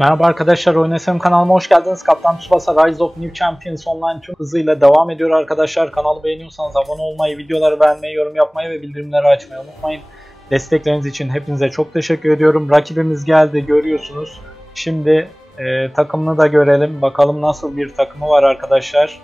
Merhaba arkadaşlar, Oynasam kanalıma hoş geldiniz. Kaptan Tsubasa Rise of New Champions Online tüm hızıyla devam ediyor arkadaşlar. Kanalı beğeniyorsanız abone olmayı, videoları beğenmeyi, yorum yapmayı ve bildirimleri açmayı unutmayın. Destekleriniz için hepinize çok teşekkür ediyorum. Rakibimiz geldi görüyorsunuz. Şimdi e, takımını da görelim. Bakalım nasıl bir takımı var arkadaşlar.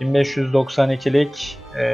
1592'lik e,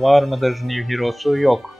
var mıdır New Hero'su? Yok.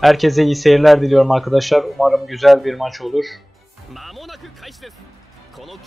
Herkese iyi seyirler diliyorum arkadaşlar. Umarım güzel bir maç olur.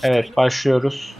Evet başlıyoruz.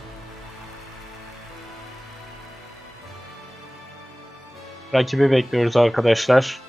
Rakibi bekliyoruz arkadaşlar.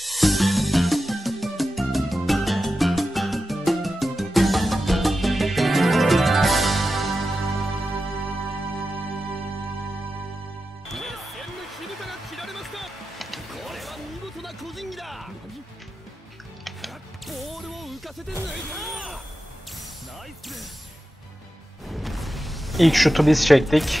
İlk şutu biz çektik.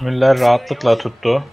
Müller rahatlıkla tuttu.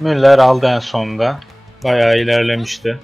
Müller aldı en sonunda. Bayağı ilerlemişti.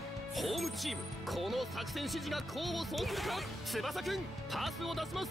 この作戦指示が功を奏するか翼くんパスを出します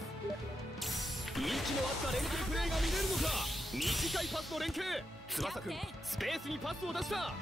息の合った連携プレーが見れるのか 短いパスの連携。翼くんスペースにパスを出した。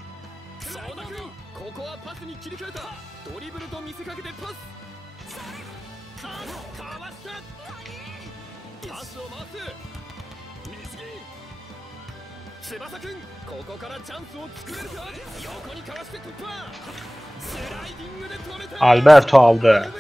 ソーダくんここはパスに切り替えた。ドリブルと見せかけてパス。かかわした。パスを回す。水着。翼くんここからチャンスを作れるか？横にかわして突破。スライディングで止めた。Alberto aldı.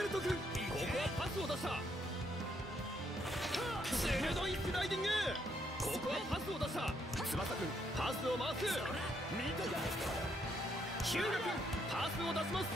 ヒューガくんパスを出します。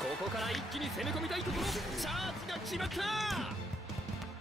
ここから一気に攻め込みたいところ。チャージが決まった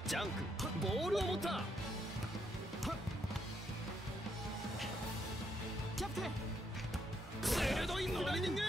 ジャンクボールを持った。キャプテン。鋭いスライディング。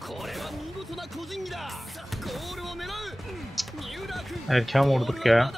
これは見事な個人技。だゴールを狙う。三浦君。Erken vurduk ya.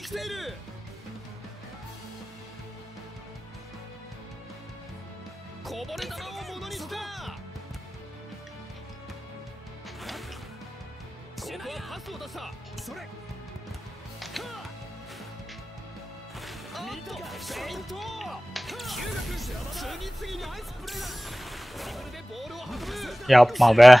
Yapma be.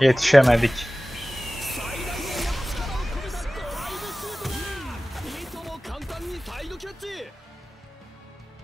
Yetişemedik.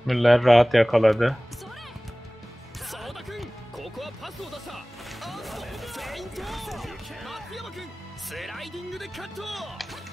Müller rahat yakaladı.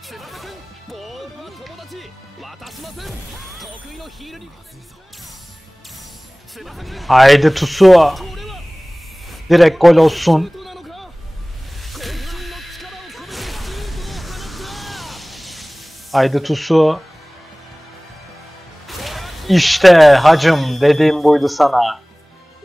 翼くんボールは友達渡しません得意のヒールに翼くん Haydi Direkt gol olsun. Haydi Tusu. İşte hacım dediğim buydu sana.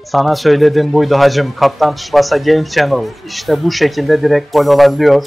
Sana söylediğim buydu hacım. Kaptan Tsubasa Game Channel. İşte bu şekilde direkt gol olabiliyor.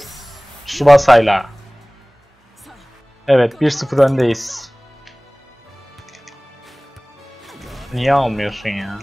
Tsubasa'yla. Evet 1-0 öndeyiz. Niye almıyorsun ya?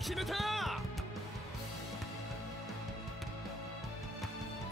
決めた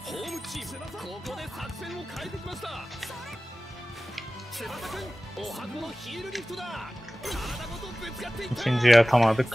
ホームチームここで作戦を変えてきました翼くんお箱のヒールリフトだ体ごとぶつかっていった İkinciyi atamadık.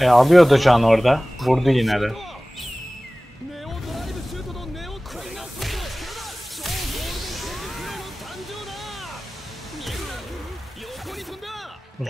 E alıyordu can orada. Vurdu yine de.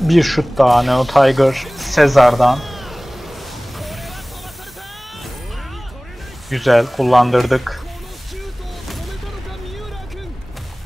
Bir şut daha Neo Tiger Sezar'dan. Güzel kullandırdık.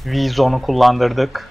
V-Zone'u kullandırdık.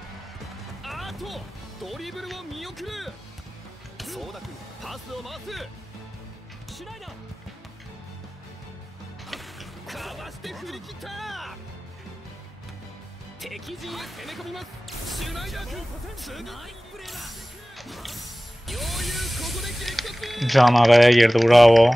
Can araya girdi bravo.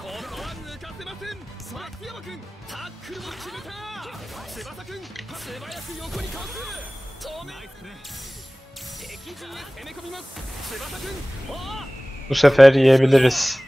ここは抜かせません松山君タックルを決めた翼君素早く横にかす止め敵陣へ攻め込みます翼君あ Bu sefer yiyebiliriz.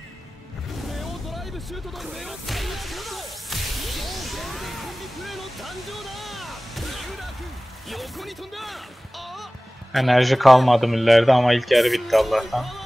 Enerji kalmadı millerde ama ilk yarı bitti Allah'tan.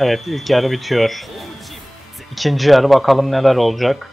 Evet ilk yarı bitiyor. İkinci yarı bakalım neler olacak.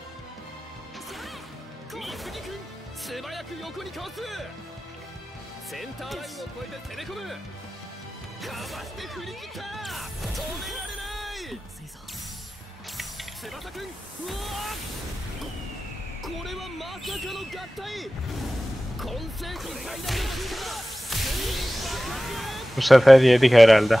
Bu sefer yedik herhalde.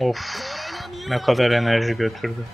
Of ne kadar enerji götürdü.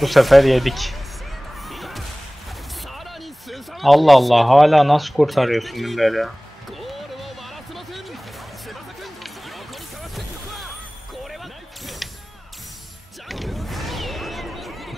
Bu sefer yedik. Allah Allah hala nasıl kurtarıyorsun bunları ya?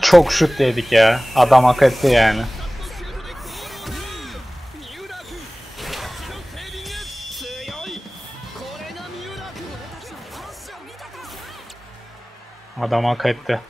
Çok şut dedik ya. Adam hak etti yani. Adam hak etti.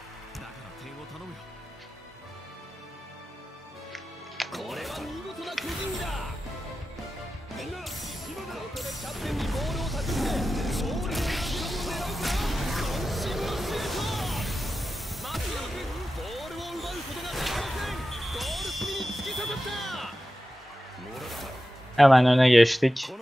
Hemen öne geçtik.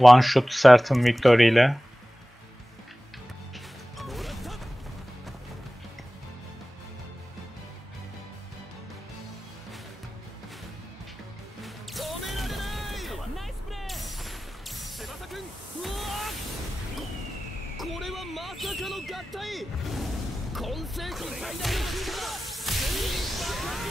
One shot certain victory ile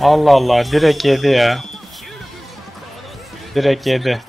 Allah Allah direkt yedi ya. Direkt yedi.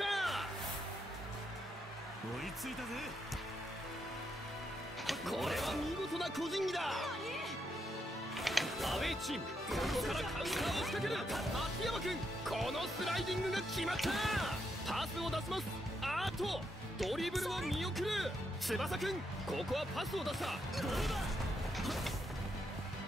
る翼君ここはパスを出した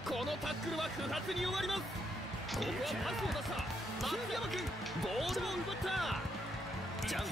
このタックルは不発に終わります。ここはパスを出した松山君ボールを奪った。ジャン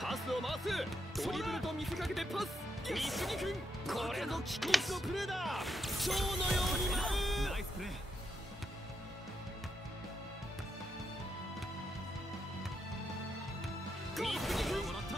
パスを回す。ドリブルと見せかけてパス。三杉君これぞ気候のプレーだ。蝶のように舞う。ナイスプレー。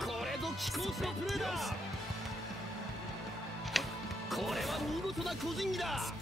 これぞ気候のプレーだこれは見事な個人技だ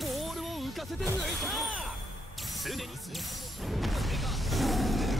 ボールを浮かせて抜いたすでに非常に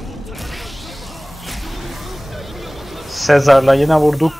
大きな意味を持ちます Sezar'la yine vurduk.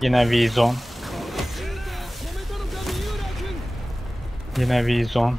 Yine V-Zone. シュートを止めたのか三浦君 Yine V-Zone.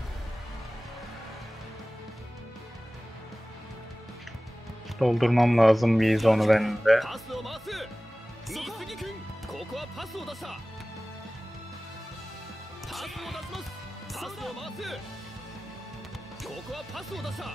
Doldurmam lazım V-Zone'u benim de. パスを出した。パスを出します。パスを回す。ここはパスを出した。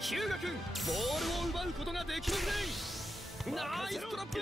ヒューガ君ボールを奪うことができません。ナイストラップ。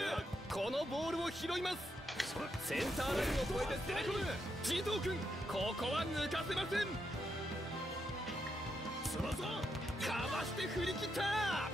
このボールを拾います。センターラインを越えて攻め込む。ジトー君ここは抜かせません。翼かわして振り切った。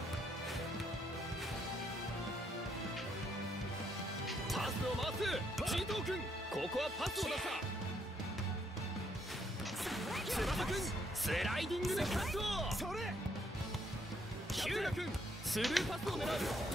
スを回すジトー君ここはパスを出した翼君スライディングでカット。それヒューガ君スルーパスを狙う。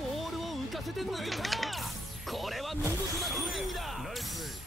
ボールを浮かせて抜いた。これは見事な個人技だナイス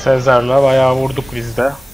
Sezar'la bayağı vurduk biz de.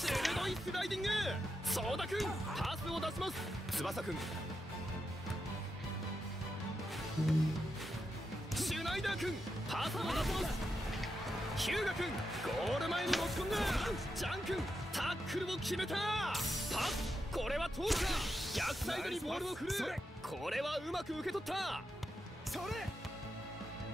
鋭いスライディング。ソーダ君パスを出します。翼君シュナイダー君パスを出します。ヒューガ君ゴール前に持ち込んだ。ジャン君タックルを決めた。パスこれは通るか。逆サイドにボールを振る。これはうまく受け取った。それ。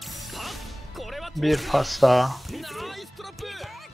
パスこれは Bir か。Pas daha.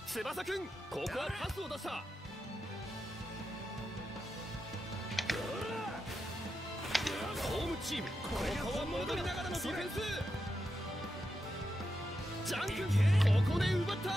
翼くんここはパスを出した。ホームチームここは戻りながらのディフェンス。ジャン君ここで奪った。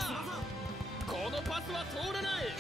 このパスは通らない。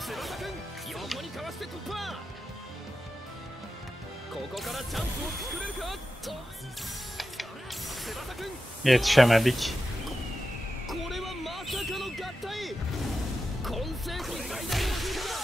翼くん横にかわして突破。ここからチャンスを作れるか？翼くん Yetişemedik. 坂の合体今世紀最大のヒッだ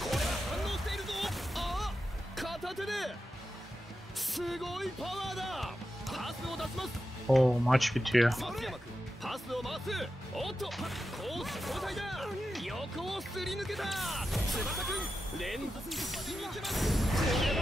これは反応しているぞあ片手ですごいパワーだパスを出します Oh, maç bitiyor.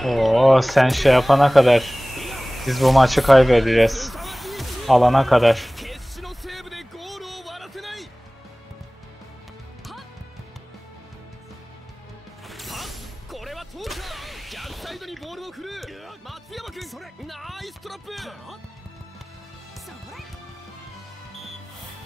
Oo, sen şey yapana kadar biz bu maçı kaybedeceğiz alana kadar.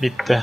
Bitti.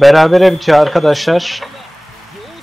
Berabere bitiyor arkadaşlar.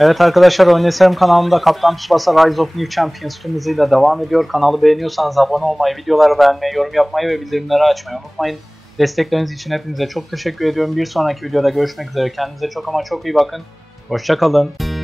Evet arkadaşlar Oynasarım kanalımda Kaptan Tsubasa Rise of New Champions tüm hızıyla devam ediyor. Kanalı beğeniyorsanız abone olmayı, videoları beğenmeyi, yorum yapmayı ve bildirimleri açmayı unutmayın. Destekleriniz için hepinize çok teşekkür ediyorum. Bir sonraki videoda görüşmek üzere. Kendinize çok ama çok iyi bakın. Hoşçakalın.